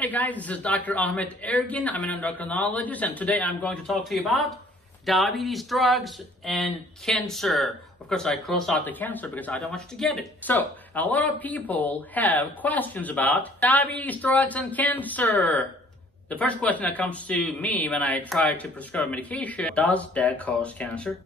Hey guys, this is Dr. Ahmet Ergin. I'm an endocrinologist and today I'm going to talk to you about diabetes drugs and cancer. Of course, I cross out the cancer because I don't want you to get it. So, a lot of people have questions about diabetes drugs and cancer. The first question that comes to me when I try to prescribe medication, does that cause cancer?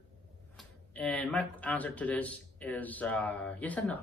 And my answer to this is uh, yes and no.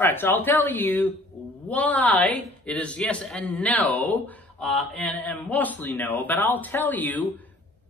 All right, so I'll tell you why it is yes and no, uh, and, and mostly no, but I'll tell you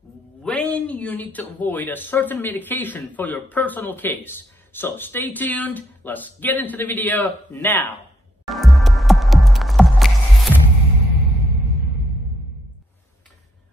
when you need to avoid a certain medication for your personal case. So stay tuned. Let's get into the video now.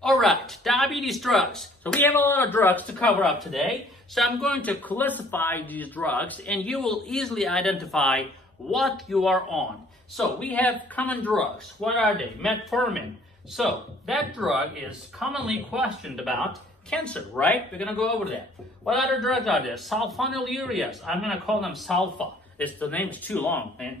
All right, diabetes drugs. So we have a lot of drugs to cover up today. So I'm going to classify these drugs and you will easily identify what you are on. So we have common drugs. What are they? Metformin. So that drug is commonly questioned about cancer, right? We're going to go over that. What other drugs are there? Sulfonylureas. I'm going to call them sulfa. It's, the name is too long man,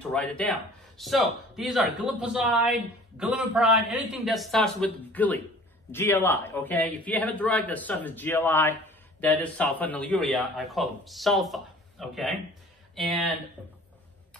to write it down. So these are glipizide, glimepiride, anything that starts with GLI, GLI, okay? If you have a drug that starts with GLI, that is sulfonylurea, I call them sulfa, okay? And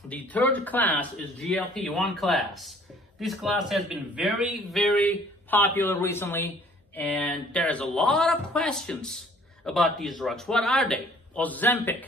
the third class is GLP-1 class. This class has been very, very popular recently, and there's a lot of questions about these drugs. What are they? Ozempic,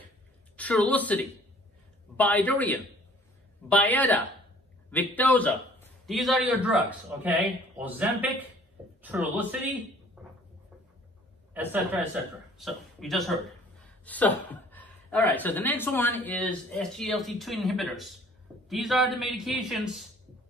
Trulicity, Bydureon, Byetta, Victoza. These are your drugs, okay? Ozempic, Trulicity, etc., etc. So you just heard. So, all right. So the next one is SGLT2 inhibitors. These are the medications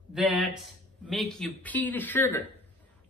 that make you pee the sugar.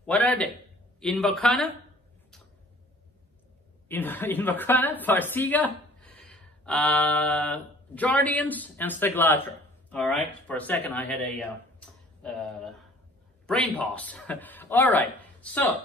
What are they? Invokana, In Invokana, Farxiga, uh, Jardiance, and Steglatro. All right. For a second, I had a uh, uh, brain pause. All right. So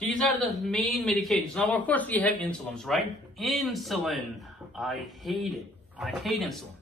these are the main medications. Now, of course, we have insulins, right? Insulin. I hate it. I hate insulin.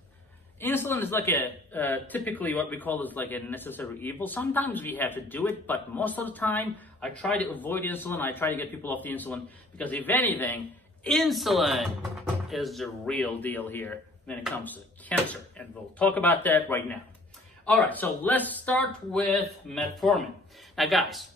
Insulin is like a, uh, typically what we call is like a necessary evil. Sometimes we have to do it, but most of the time, I try to avoid insulin. I try to get people off the insulin because if anything, insulin is the real deal here when it comes to cancer. And we'll talk about that right now. All right, so let's start with metformin. Now, guys,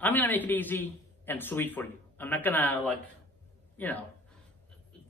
I'm going to make it easy and sweet for you. I'm not gonna like, you know,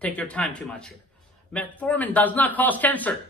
take your time too much here. Metformin does not cause cancer,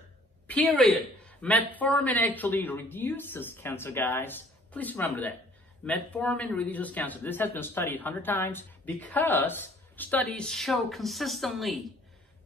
period. Metformin actually reduces cancer, guys. Please remember that. Metformin reduces cancer. This has been studied 100 times because studies show consistently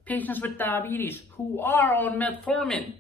patients with diabetes who are on metformin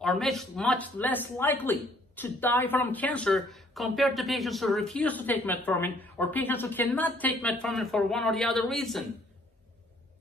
are much, much less likely to die from cancer compared to patients who refuse to take metformin or patients who cannot take metformin for one or the other reason.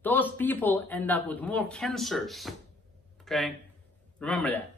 Those people end up with more cancers. Okay? Remember that.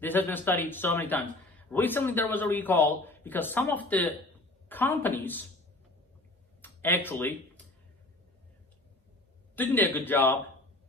This has been studied so many times. Recently, there was a recall because some of the companies actually didn't do a good job.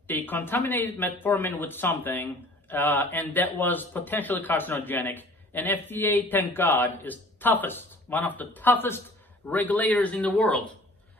They contaminated metformin with something, uh, and that was potentially carcinogenic and FDA, thank God, is toughest, one of the toughest regulators in the world.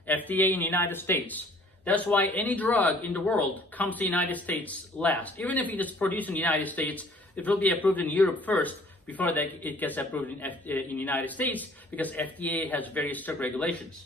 FDA in the United States. That's why any drug in the world comes to the United States last. Even if it is produced in the United States, it will be approved in Europe first before that it gets approved in, F uh, in the United States because FDA has very strict regulations.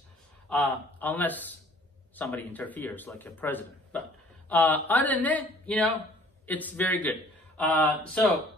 Uh, unless somebody interferes, like a president. But uh, other than that, you know, it's very good. Uh, so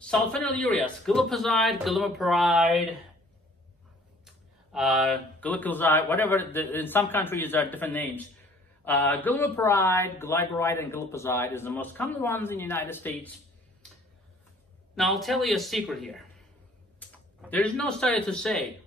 sulfonylureas, glipizide, glimepiride, uh, gliclazide, whatever, the, in some countries there are different names. Uh, glimepiride, glyburide, and glipizide is the most common ones in the United States. Now, I'll tell you a secret here. There's no study to say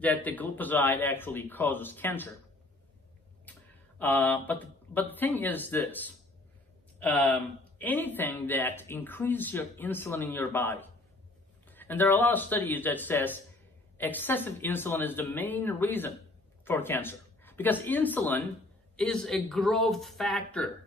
that the glipizide actually causes cancer. Uh, but, but the thing is this. Um, anything that increases your insulin in your body. And there are a lot of studies that says excessive insulin is the main reason for cancer. Because insulin is a growth factor,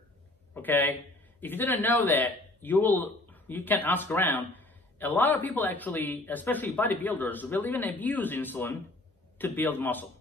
okay? If you didn't know that, you will you can ask around a lot of people actually, especially bodybuilders, will even abuse insulin to build muscle.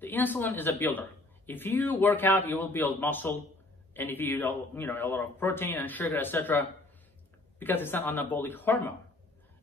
The insulin is a builder. If you work out, you will build muscle, and if you eat, you know, a lot of protein and sugar, etc., because it's an anabolic hormone.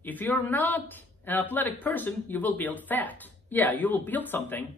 If you're not an athletic person, you will build fat. Yeah, you will build something.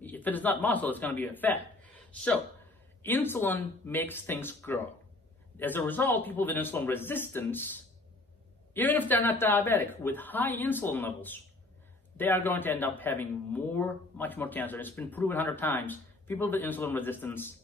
If it is not muscle, it's going to be a fat. So, insulin makes things grow. As a result, people with insulin resistance, even if they're not diabetic, with high insulin levels, they are going to end up having more, much more cancer. It's been proven 100 times. People with insulin resistance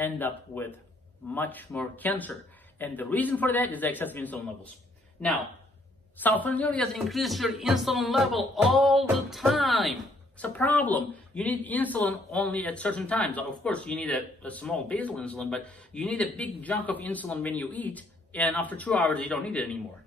end up with much more cancer. And the reason for that is the excessive insulin levels. Now, sulfonylureas increase your insulin level all the time. It's a problem. You need insulin only at certain times. Of course, you need a, a small basal insulin, but you need a big chunk of insulin when you eat, and after two hours, you don't need it anymore.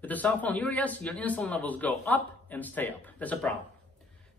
With the sulfonylureas, your insulin levels go up and stay up. That's a problem.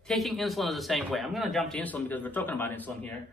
Taking insulin is the same way. I'm going to jump to insulin because we're talking about insulin here.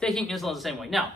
Taking insulin the same way. Now,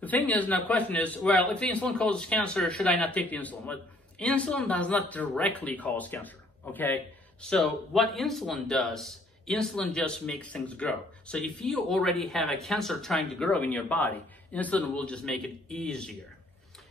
the thing is, now question is, well, if the insulin causes cancer, should I not take the insulin? Well, insulin does not directly cause cancer, okay? So what insulin does, insulin just makes things grow. So if you already have a cancer trying to grow in your body, insulin will just make it easier.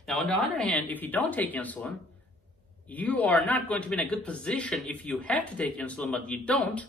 Now, on the other hand, if you don't take insulin, you are not going to be in a good position if you have to take insulin, but you don't,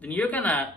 then you're gonna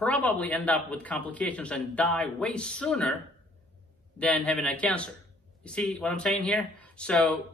probably end up with complications and die way sooner than having a cancer. You see what I'm saying here? So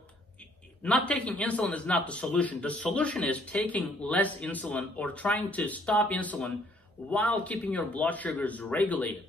not taking insulin is not the solution. The solution is taking less insulin or trying to stop insulin while keeping your blood sugars regulated.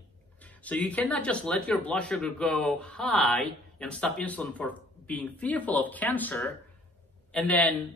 So you cannot just let your blood sugar go high and stop insulin for being fearful of cancer and then,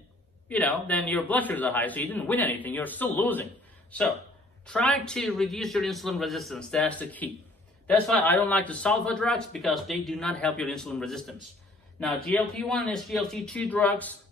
you know, then your blood sugars are high, so you didn't win anything. You're still losing. So try to reduce your insulin resistance. That's the key. That's why I don't like the sulfa drugs because they do not help your insulin resistance. Now, GLP-1 and SGLT2 drugs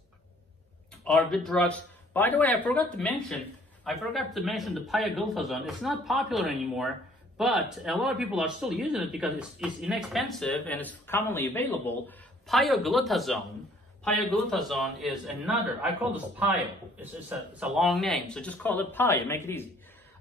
are good drugs. By the way, I forgot to mention, I forgot to mention the pioglitazone. It's not popular anymore, but a lot of people are still using it because it's, it's inexpensive and it's commonly available. Pioglitazone, pioglitazone is another, I call this pio. It's, it's, a, it's a long name, so just call it pio, make it easy.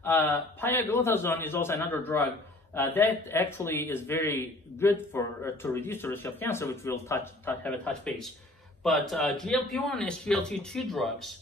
Uh, pioglitazone is also another drug uh, that actually is very good for uh, to reduce the risk of cancer, which we'll touch, touch have a touch base. But uh, GLP-1 and SGLT2 drugs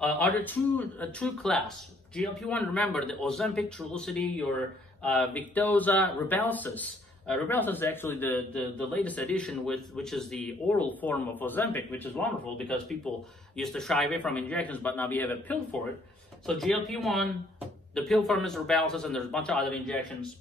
uh, are the two uh, two class. GLP-1, remember the Ozempic, Trulicity, or uh, Victoza, Rybelsus. Rybelsus is actually the, the, the latest addition, with which is the oral form of Ozempic, which is wonderful because people used to shy away from injections, but now we have a pill for it. So GLP-1, the pill form is Rybelsus, and there's a bunch of other injections.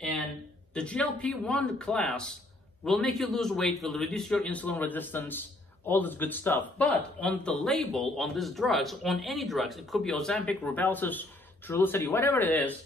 And the GLP-1 class will make you lose weight, will reduce your insulin resistance, all this good stuff. But on the label, on these drugs, on any drugs, it could be Ozempic, Rybelsus, Trulicity, whatever it is,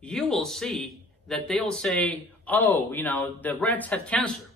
you will see that they'll say, oh, you know, the rats had cancer.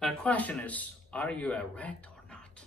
The question is, are you a rat or not?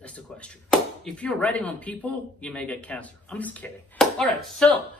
That's the question. If you're writing on people, you may get cancer. I'm just kidding. All right, so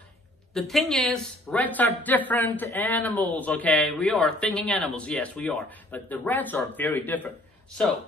the thing is, rats are different animals, okay? We are thinking animals, yes, we are. But the rats are very different. So,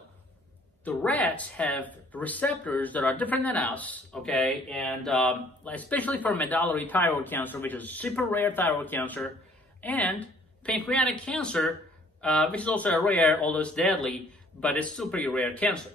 the rats have receptors that are different than us, okay? And um, especially for medullary thyroid cancer, which is super rare thyroid cancer, and pancreatic cancer, uh, which is also a rare, although it's deadly, but it's super rare cancer.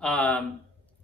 Um,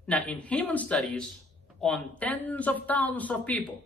now, in human studies on tens of thousands of people,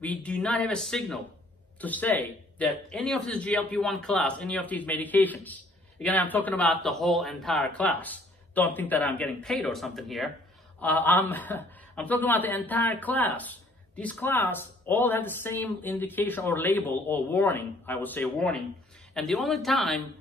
we do not have a signal to say that any of this GLP-1 class, any of these medications, again, I'm talking about the whole entire class. Don't think that I'm getting paid or something here. Uh, I'm, I'm talking about the entire class. These class all have the same indication or label or warning, I would say warning. And the only time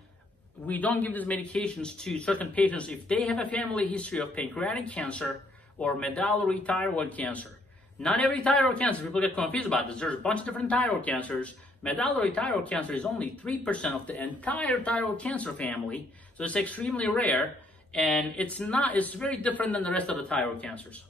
we don't give these medications to certain patients if they have a family history of pancreatic cancer or medullary thyroid cancer. Not every thyroid cancer, people get confused about this. There's a bunch of different thyroid cancers. Medullary thyroid cancer is only 3% of the entire thyroid cancer family, so it's extremely rare, and it's not, it's very different than the rest of the thyroid cancers.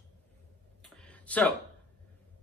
So,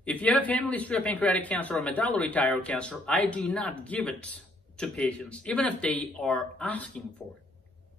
if you have a family history of pancreatic cancer or medullary thyroid cancer, I do not give it to patients, even if they are asking for it.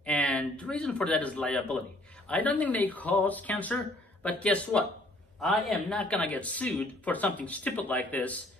And the reason for that is liability. I don't think they cause cancer, but guess what? I am not gonna get sued for something stupid like this,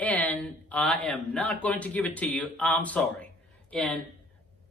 and I am not going to give it to you. I'm sorry. And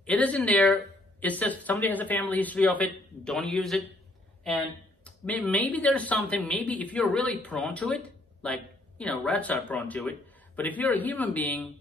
it is in there. It says somebody has a family history of it. Don't use it. And maybe there's something. Maybe if you're really prone to it, like you know, rats are prone to it. But if you're a human being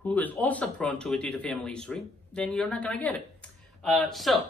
who is also prone to it due to family history, then you're not gonna get it. Uh, so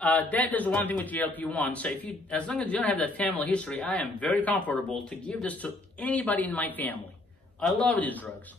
uh, that is one thing with GLP-1. So if you, as long as you don't have that family history, I am very comfortable to give this to anybody in my family. I love these drugs.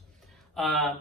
Uh,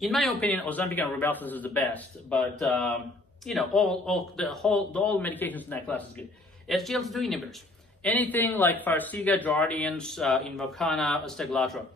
in my opinion, Ozempic and Rybelsus is the best, but um, you know, all, all the whole the all medications in that class is good. SGLT2 inhibitors, anything like Farxiga, Jardiance, uh, Invokana, Steglatro.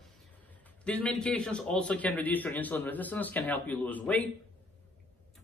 These medications also can reduce your insulin resistance, can help you lose weight,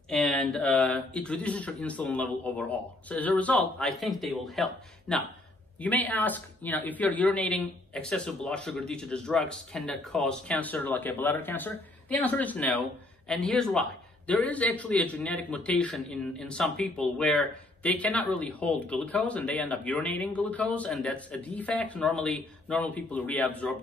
and uh, it reduces your insulin level overall. So as a result, I think they will help. Now, you may ask, you know, if you're urinating excessive blood sugar due to these drugs, can that cause cancer like a bladder cancer? The answer is no, and here's why. There is actually a genetic mutation in, in some people where they cannot really hold glucose and they end up urinating glucose and that's a defect. Normally, normal people reabsorb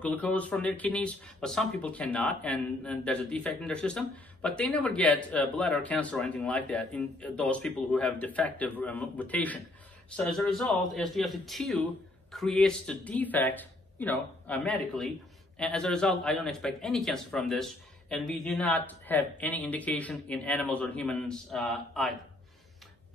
glucose from their kidneys, but some people cannot and, and there's a defect in their system. But they never get uh, bladder cancer or anything like that in those people who have defective um, mutation. So as a result, SGLT2 creates the defect, you know, uh, medically. And as a result, I don't expect any cancer from this. And we do not have any indication in animals or humans uh, either.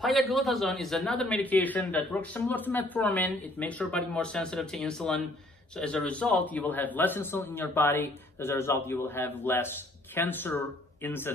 Pioglitazone is another medication that works similar to metformin. It makes your body more sensitive to insulin. So as a result, you will have less insulin in your body. As a result, you will have less cancer incidence.